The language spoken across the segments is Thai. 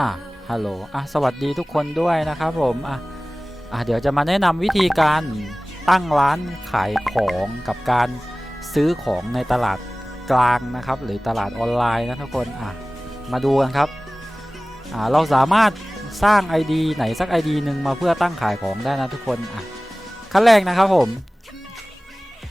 อะฮัลโหลอะสวัสดีทุกคนด้วยนะครับผมอะอะเดี๋ยวจะมาแนะนำวิธีการตั้งร้านขายของกับการซื้อของในตลาดกลางนะครับ หรือตลาดออนไลน์นะทุกคนอะมาดูกันครับอ่าเราสามารถสร้าง ID ไหนสัก ID หนึ่งมาเพื่อตั้งขายของได้นะทุกคนอะขั้นแรกนะครับผม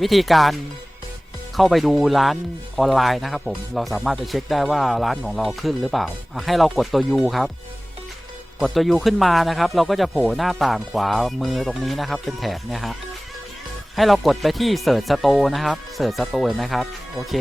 วิธีการ เข้าไปดูร้านออนไลน์นะครับผมเราสามารถไปเช็คได้ว่าร้านของเราขึ้นหรือเปล่าให้เรากดตัว U ครับ กดตัว U ขึ้นมานะครับ เราก็จะโผล่หน้าต่างขวามือตรงนี้นะครับ เป็นแถบเนี่ยฮะให้เรากดไปที่ Search Store นะครับ Search Store เห็นไหมครับโอเค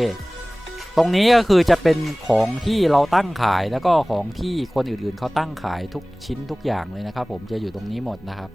ตรงนี้ก็คือจะเป็นของที่เราตั้งขายแล้วก็ของที่คนอื่นๆเขาตั้งขายทุกชิ้นทุกอย่างเลยนะครับ ผมจะอยู่ตรงนี้หมดนะครับ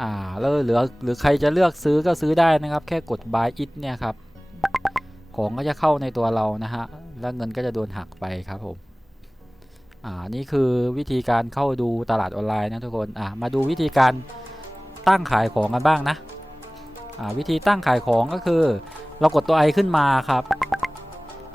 อ่าแล้วเหลือหรือใครจะเลือกซื้อก็ซื้อได้นะครับ แค่กด buy it เนี่ยครับ ของก็จะเข้าในตัวเรานะฮะ แล้วเงินก็จะโดนหักไปครับผม อ่า นี่คือวิธีการเข้าดูตลาดออนไลน์นะทุกคน อ่ามาดูวิธีการตั้งขายของกันบ้างนะ อ่า วิธีตั้งขายของก็คือ เรากดตัวไอขึ้นมาครับ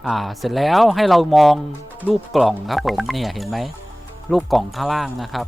อ่า เสร็จแล้วให้เรามองรูปกล่องครับผม เนี่ยเห็นไหมรูปกล่องข้างล่างนะครับ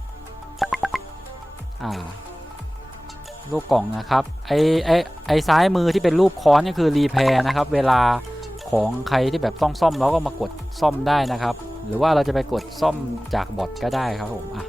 อ่า รูปกล่องนะครับไอไอไอซ้ายมือที่เป็นรูปค้อนนี่คือรีแพร์นะครับ เวลาของใครที่แบบต้องซ่อมเราก็มากดซ่อมได้นะครับ หรือว่าเราจะไปกดซ่อมจากบอทก็ได้ครับผมอะ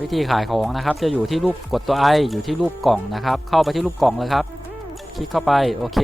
วิธีขายของนะครับจะอยู่ที่รูปกดตัว i อยู่ที่รูปกล่องนะครับ เข้าไปที่รูปกล่องเลยครับ คลิกเข้าไปโอเค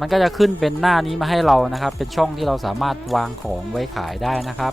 มันก็จะขึ้นเป็นหน้านี้มาให้เรานะครับ เป็นช่องที่เราสามารถวางของไว้ขายได้นะครับ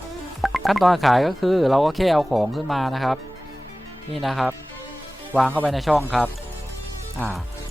ขั้นตอนขายก็คือเราก็แค่เอาของขึ้นมานะครับ นี่นะครับ วางเข้าไปในช่องครับอ่า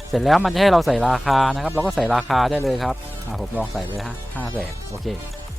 เสร็จแล้วมันจะให้เราใส่ราคานะครับ เราก็ใส่ราคาได้เลยครับอ่าผมลองใส่เลยฮะห้าแสนโอเค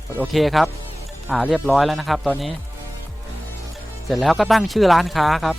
กดโอเคครับอ่าเรียบร้อยแล้วนะครับ ตอนนี้ เสร็จแล้วก็ตั้งชื่อร้านค้าครับ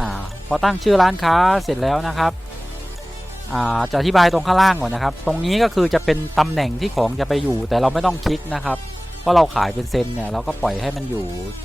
อ่าพอตั้งชื่อร้านค้าเสร็จแล้วนะครับอ่าจะอธิบายตรงข้างล่างก่อนนะครับ ตรงนี้ก็คือจะเป็นตำแหน่งที่ของจะไปอยู่ แต่เราไม่ต้องคลิกนะครับ ราะเราขายเป็นเซนเนี่ยเราก็ปล่อยให้มันอยู่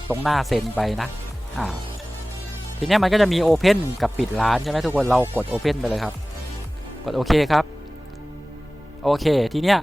ตรงหน้าเซนไปนะอ่าทีเนี้ยมันก็จะมี Open กับปิดร้านใช่ไหมทุกคนเรากด Open ไปเลยครับ กดโอเคครับโอเคทีเนี้ย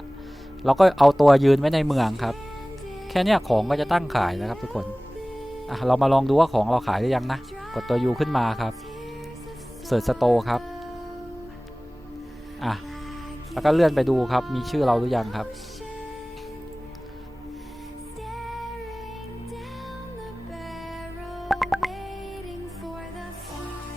เราก็เอาตัวยืนไว้ในเมืองครับ แค่เนี้ยของก็จะตั้งขายแล้วครับทุกคนอะเรามาลองดูว่าของเราขายหรือยังนะกดตัว U ขึ้นมาครับเสิร์ชสโตครับอะแล้วก็เลื่อนไปดูครับมีชื่อเราหรือยังครับ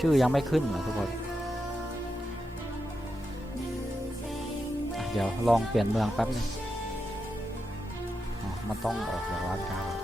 ชื่อยังไม่ขึ้นเหรอทุกคนเดี๋ยวลองเปลี่ยนเมืองแป๊บนึงมันต้องออกจากร้านค้าก่อน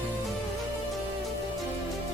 อืม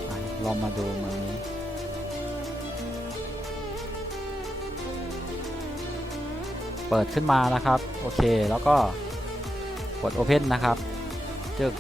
อะลองมาดูเมืองนี้เปิดขึ้นมานะครับ โอเคแล้วก็กด Open นะครับจึก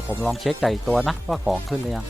แต่ผมลองเช็คใจตัวนะ ว่าของขึ้นหรือยัง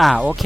อ่าโอเค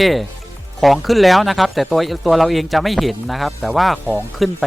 ของขึ้นแล้วนะครับ แต่ตัวตัวเราเองจะไม่เห็นนะครับ แต่ว่าของขึ้นไป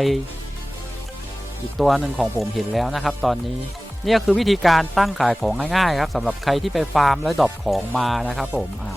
อีกตัวหนึ่งของผมเห็นแล้วนะครับ ตอนนี้นี่ก็คือวิธีการตั้งขายของง่ายๆครับสำหรับใครที่ไปฟาร์มแล้วดรอปของมานะครับ ผมอ่า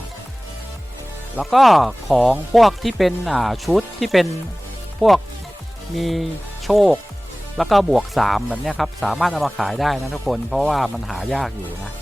แล้วก็ของพวกที่เป็นอ่าชุดที่เป็นพวกมีโชค แล้วก็บวก 3 แบบนี้ครับ สามารถเอามาขายได้นะทุกคนเพราะว่ามันหายากอยู่นะ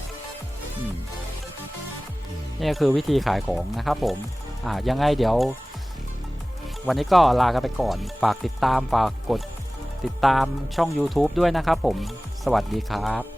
นี่คือวิธีขายของนะครับผม อ่ายังไงเดี๋ยว วันนี้ก็ลากันไปก่อน ฝากติดตามฝากกดติดตามช่อง YouTube ด้วยนะครับผม สวัสดีครับ